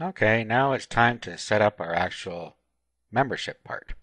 Okay, now it's time to set up our actual membership part.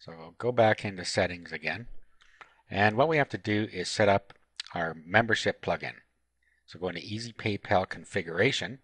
So we'll go back into settings again. And what we have to do is set up our membership plugin. So go into Easy PayPal configuration.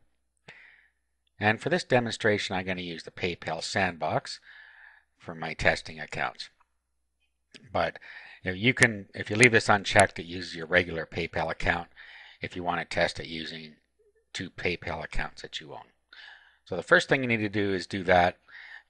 And for this demonstration, I'm going to use the PayPal sandbox for my testing accounts. But you, know, you can, if you leave this unchecked, it uses your regular PayPal account if you want to test it using two PayPal accounts that you own. So the first thing you need to do is do that.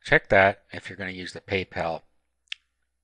Check that if you're going to use the PayPal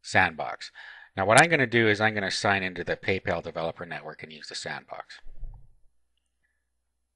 sandbox. Now what I'm going to do is I'm going to sign into the PayPal developer network and use the sandbox.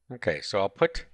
Okay, so I'll put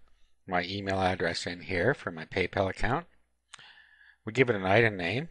my email address in here for my PayPal account. We give it an item name.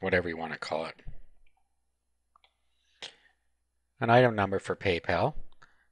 Whatever you want to call it an item number for PayPal.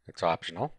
It's optional.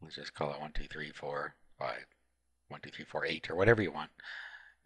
Let's just call it 1, 2, 3, 4, 5, 1, 2, 3, 4, 8, or whatever you want.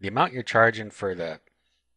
The amount you're charging for the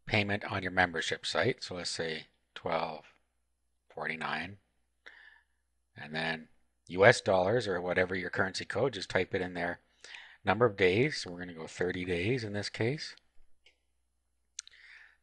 payment on your membership site. So let's say 12.49, and then US dollars or whatever your currency code, just type it in there. Number of days, so we're going to go 30 days in this case.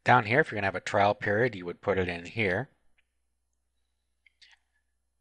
Down here, if you're going to have a trial period, you would put it in here.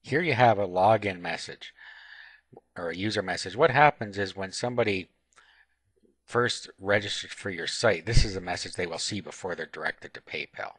Here you have a login message or a user message. What happens is when somebody first registers for your site, this is a message they will see before they're directed to PayPal.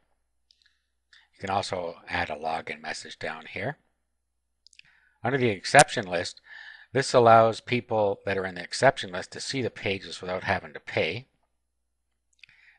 You can also add a login message down here. Under the exception list, this allows people that are in the exception list to see the pages without having to pay.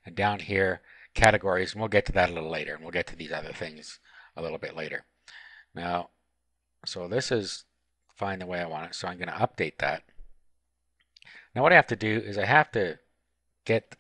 And down here, categories, and we'll get to that a little later, and we'll get to these other things a little bit later. Now, so this is fine the way I want it. So I'm going to update that. Now what I have to do is I have to get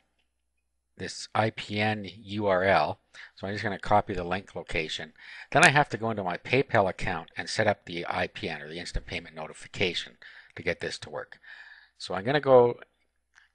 this IPN URL. So I'm just going to copy the link location. Then I have to go into my PayPal account and set up the IPN or the instant payment notification to get this to work. So I'm going to go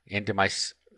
into my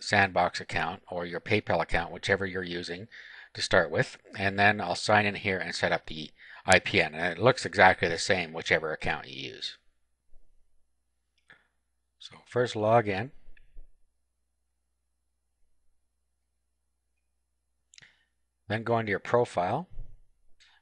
Sandbox account or your PayPal account, whichever you're using to start with. And then I'll sign in here and set up the IPN. And it looks exactly the same whichever account you use. So first log in. Then go into your profile.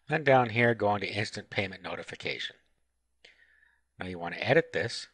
Then down here go into instant payment notification. Now you want to edit this.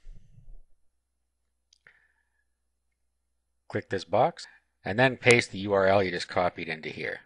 Click this box and then paste the URL you just copied into here.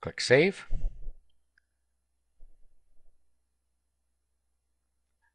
Click Save.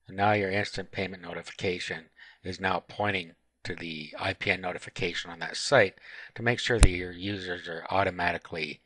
And now your instant payment notification is now pointing to the IPN notification on that site to make sure that your users are automatically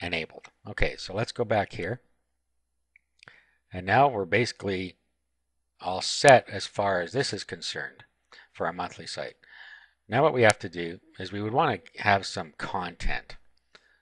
enabled. Okay, so let's go back here. And now we're basically all set as far as this is concerned for our monthly site. Now what we have to do is we would want to have some content.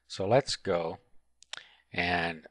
So let's go and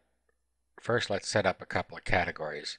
first let's set up a couple of categories.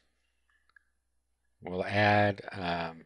We'll add um,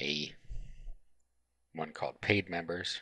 a one called paid members.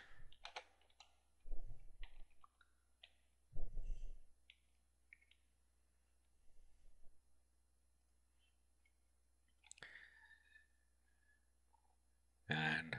And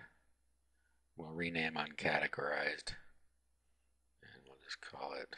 we'll rename uncategorized. And we'll just call it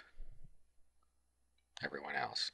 everyone else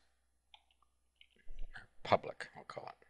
public, we'll call it.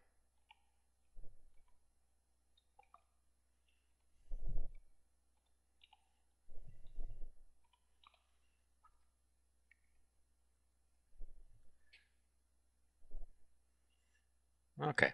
Okay.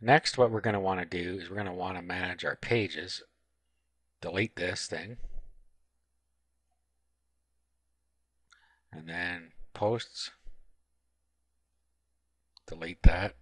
Next, what we're going to want to do is we're going to want to manage our pages. Delete this thing. And then posts delete that.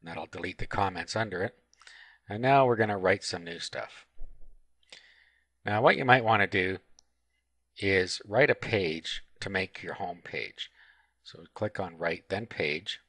And that'll delete the comments under it. And now we're going to write some new stuff. Now what you might want to do is write a page to make your home page. So click on write then page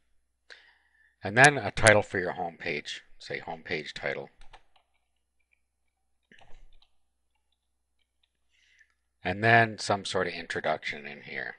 and then a title for your home page, say home page title. And then some sort of introduction in here.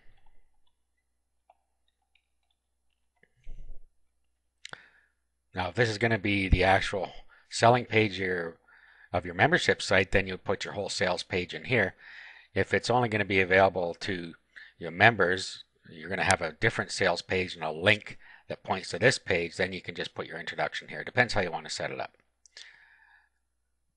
Now, if this is going to be the actual selling page your, of your membership site, then you put your whole sales page in here. If it's only going to be available to your members, you're going to have a different sales page and a link that points to this page, then you can just put your introduction here. Depends how you want to set it up.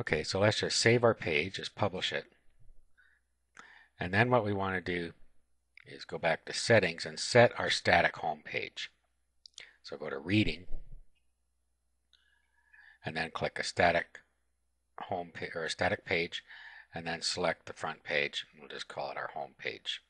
Okay, so let's just save our page, just publish it. And then what we want to do is go back to settings and set our static home page. So go to reading and then click a static home page or a static page and then select the front page. We'll just call it our home page.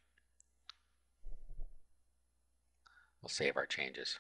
We'll save our changes.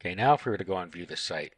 Okay, now if we were to go and view the site,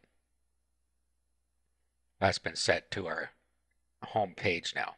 that's been set to our home page now.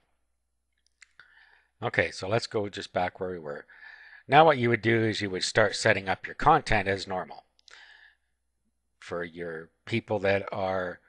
Okay, so let's go just back where we were. Now what you would do is you would start setting up your content as normal. For your people that are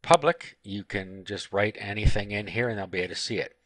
public, you can just write anything in here and they'll be able to see it.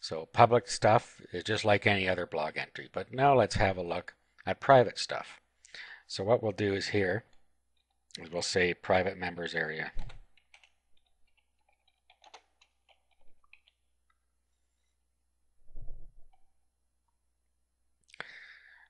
So public stuff is just like any other blog entry. But now let's have a look at private stuff. So what we'll do is here is we'll say private members area.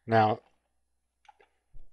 Now,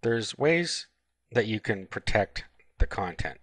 there's ways that you can protect the content.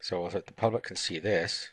So the public can see this,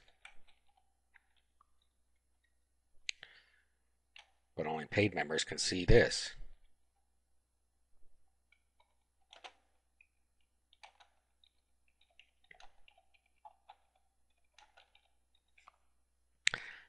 but only paid members can see this.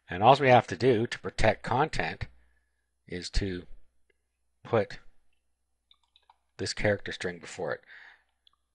And all we have to do to protect content is to put this character string before it.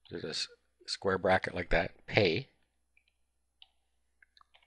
There's a square bracket like that, pay,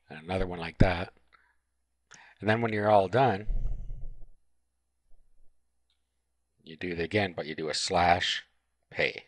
and another one like that. And then when you're all done, you do it again, but you do a slash pay,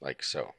like so.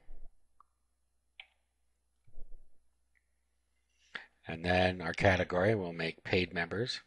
And then our category will make paid members.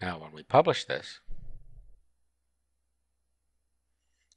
Now when we publish this,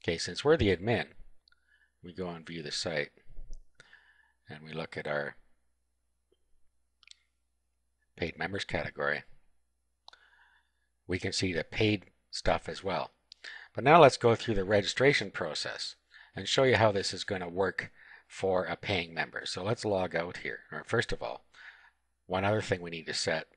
okay, since we're the admin, we go and view the site and we look at our paid members category, we can see the paid stuff as well. But now let's go through the registration process and show you how this is going to work for a paying member. So let's log out here. First of all, one other thing we need to set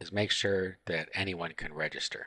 is make sure that anyone can register.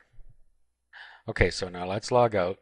Okay, so now let's log out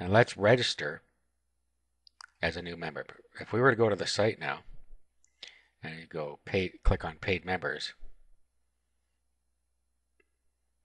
and let's register as a new member. If we were to go to the site now and you go paid, click on paid members,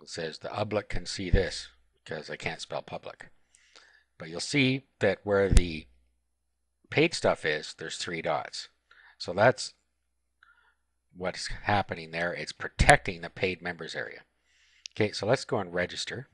it says the public can see this because I can't spell public. But you'll see that where the paid stuff is, there's three dots. So that's what's happening there. It's protecting the paid members area. Okay, so let's go and register.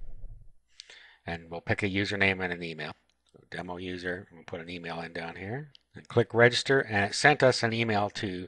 And we'll pick a username and an email. So demo user, we'll put an email in down here. And click register, and it sent us an email to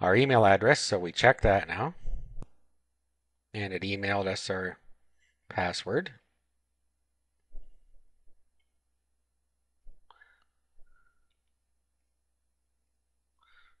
our email address, so we check that now. And it emailed us our password.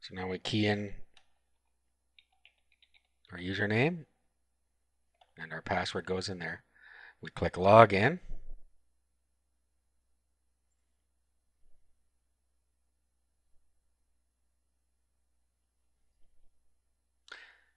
So now we key in our username and our password goes in there. We click login.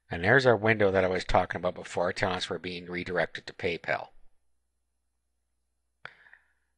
And there's our window that I was talking about before telling us we're being redirected to PayPal.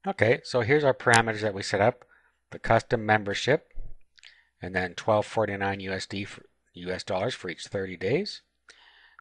Okay, so here's our parameters that we set up. The custom membership, and then 1249 USD for, US dollars for each 30 days.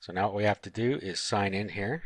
So now what we have to do is sign in here.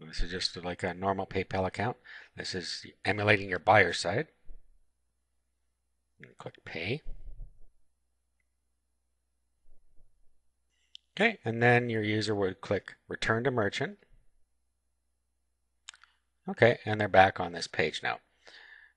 This is just like a normal PayPal account. This is emulating your buyer side. Click pay. Okay, and then your user would click return to merchant. Okay, and they're back on this page now.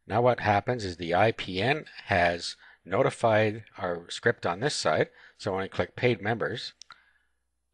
Now what happens is the IPN has notified our script on this side. So when I click paid members,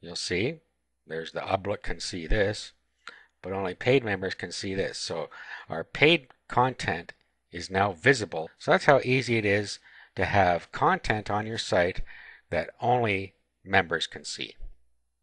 you'll see there's the public can see this, but only paid members can see this. So our paid content is now visible. So that's how easy it is to have content on your site that only members can see.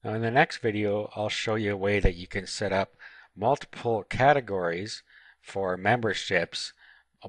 Now in the next video, I'll show you a way that you can set up multiple categories for memberships,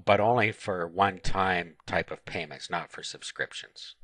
but only for one-time type of payments, not for subscriptions.